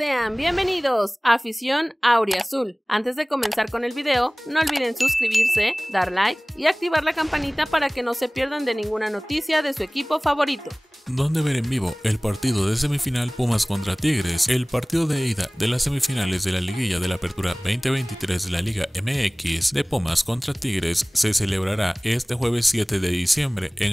Sean bienvenidos a Afición Azul. Antes de comenzar con el video, no olviden suscribirse, dar like y activar la campanita para que no se pierdan de ninguna noticia de su equipo favorito. Donde ver en vivo el partido de semifinal Pumas contra Tigres, el partido de ida de las semifinales de la liguilla de la apertura 2023 de la Liga MX de Pumas contra Tigres se celebrará este jueves 7 de diciembre en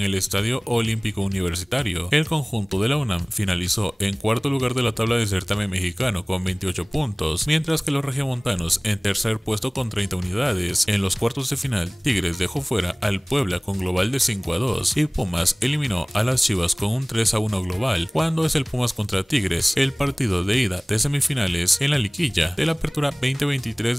el Estadio Olímpico Universitario. El conjunto de la UNAM finalizó en cuarto lugar de la tabla de certamen mexicano con 28 puntos, mientras que los regiomontanos en tercer puesto con 30 unidades. En los cuartos de final, Tigres dejó fuera al Puebla con global de 5 a 2 y Pumas eliminó a las Chivas con un 3 a 1 global. Cuando es el Pumas contra Tigres, el partido de ida de semifinales en la liquilla de la apertura 2023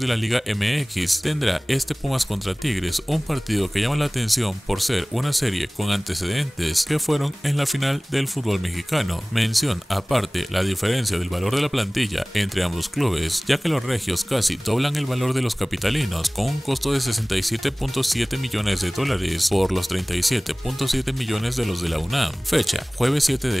de la Liga MX, tendrá este Pumas contra Tigres un partido que llama la atención por ser una serie con antecedentes que fueron en la final del fútbol mexicano. Mención aparte la diferencia del valor de la plantilla entre ambos clubes, ya que los regios casi doblan el valor de los capitalinos con un costo de 67.7 millones de dólares por los 37.7 millones de los de la UNAM. Fecha, jueves 7 de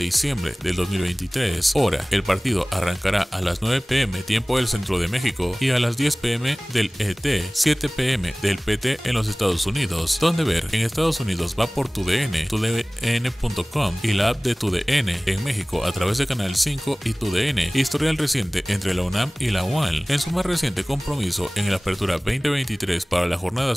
diciembre del 2023. Hora, el partido arrancará a las 9 pm tiempo del centro de México y a las 10 pm del ET, 7 pm del PT en los Estados Unidos. Donde ver, en Estados Unidos va por TUDN, tudn.com y la app de TUDN en México a través de Canal 5 y TUDN. Historia reciente entre la UNAM y la UAL. En su más reciente compromiso en la Apertura 2023 para la jornada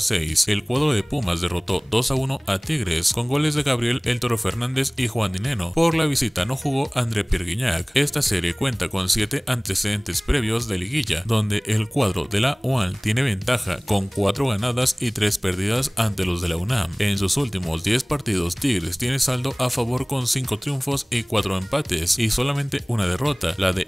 6, el cuadro de Pumas derrotó 2 a 1 a Tigres con goles de Gabriel El Toro Fernández y Juan Dineno. Por la visita no jugó André Pierguiñac. Esta serie cuenta con 7 antecedentes previos de liguilla, donde el cuadro de la UAL tiene ventaja con 4 ganadas y 3 perdidas ante los de la UNAM. En sus últimos 10 partidos, Tigres tiene saldo a favor con 5 triunfos y 4 empates y solamente una derrota, la de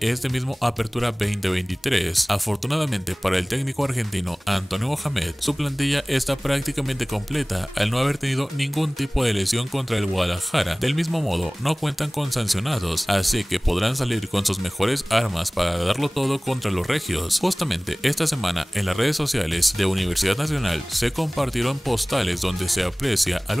este mismo Apertura 2023. Afortunadamente para el técnico argentino Antonio Mohamed, su plantilla está prácticamente completa al no haber tenido ningún tipo de lesión contra el Guadalajara. Del mismo modo, no cuentan con sancionados, así que podrán salir con sus mejores armas para darlo todo contra los regios. Justamente esta semana en las redes sociales de Universidad Nacional se compartieron postales donde se aprecia al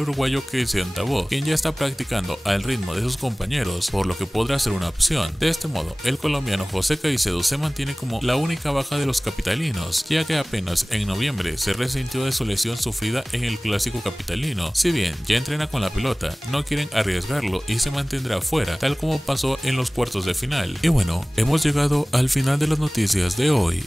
uruguayo Cristian Tabó, quien ya está practicando al ritmo de sus compañeros, por lo que podrá ser una opción. De este modo, el colombiano José Caicedo se mantiene como la única baja de los capitalinos, ya que apenas en noviembre se resintió de su lesión sufrida en el clásico capitalino. Si bien ya entrena con la pelota, no quieren arriesgarlo y se mantendrá fuera, tal como pasó en los cuartos de final. Y bueno, hemos llegado al final de las noticias de hoy.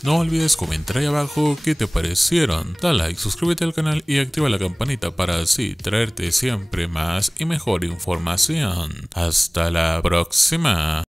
No olvides comentar ahí abajo qué te parecieron. Da like, suscríbete al canal y activa la campanita para así traerte siempre más y mejor información. Hasta la próxima.